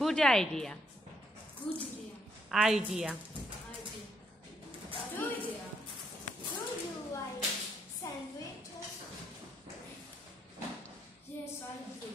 Good idea. Good idea. Idea. Idea. Do Idea. Do you like sandwiches? Yes, I do.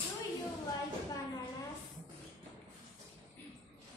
Do you like bananas?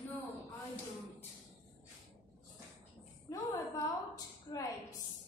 No, I don't. Know about grapes?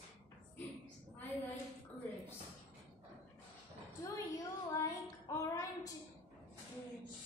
I like grapes. Do you like orange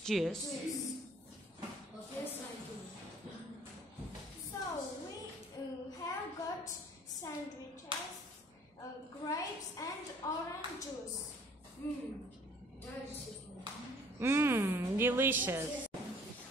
Juice. Yes, I do. So we uh, have got sandwiches, uh, grapes and orange juice. Mmm, delicious. Mmm, delicious.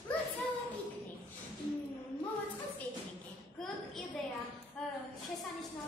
Let's have a picnic. Ну вот светленький. Good idea. Ще санично,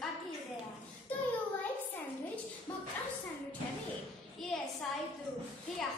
как idea? Do you like sandwich? Macar sandwich, Yes, I do. Diğer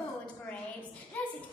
about grapes. Let's eat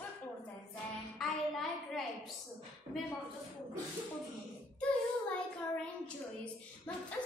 in. I like grapes. Memort of Do you like orange juice? Not as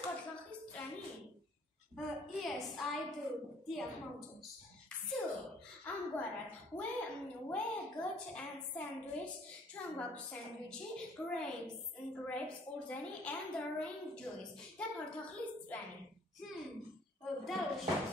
uh, Yes, I do, dear mountains. So, I'm Guarat. We, mm, we got and sandwich, trangbab sandwich, grapes, and grapes, ordani, and orange juice. The portakli strani. Hmm, oh, delicious.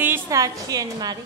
Please touch and Mari.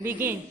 Begin.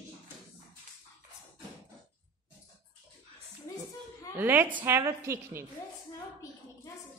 Let's have a picnic. Let's have a picnic. That's a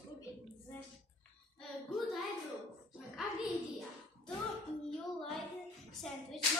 good idea. Good idea. Don't you like sandwich?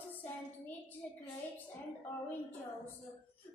oat, sandwich, grapes, and oranges. orange juice.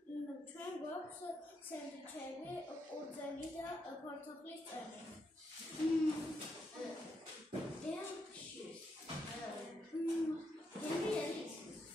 Mm, twin box, sandwichery, udzalida, portokliczeni.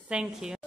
Thank you.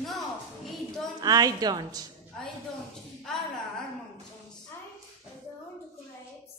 No, I don't. I don't. I don't. არა, არ მომწონს. I don't grapes.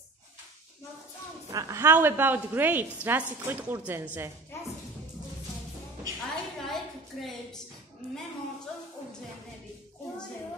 მოხწონს? Uh, how about grapes? რა სიტყვით ყურძენზე? That's it for picnicზე. I like grapes. მე მომწონს ყურძენები. Do ყურძენი. you,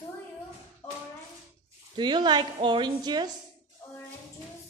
do you orange, Do you like oranges? orange juice?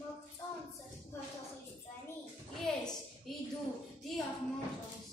მოხწონს ფორთოხლის წვენი? Yes, I do. დიახ, მომწონს.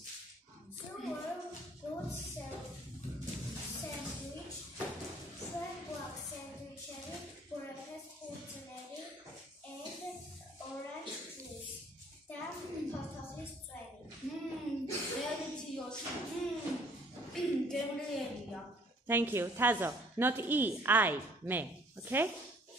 Thank you. Tazo. Not E, I, me. Okay?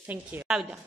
Thank you. Louder.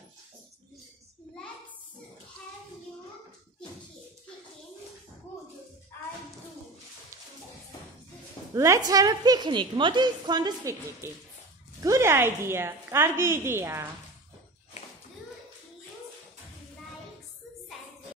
Let's have you picking, good. I. Let's have a picnic. Modi kondas picnic. Good idea. Kargi idea.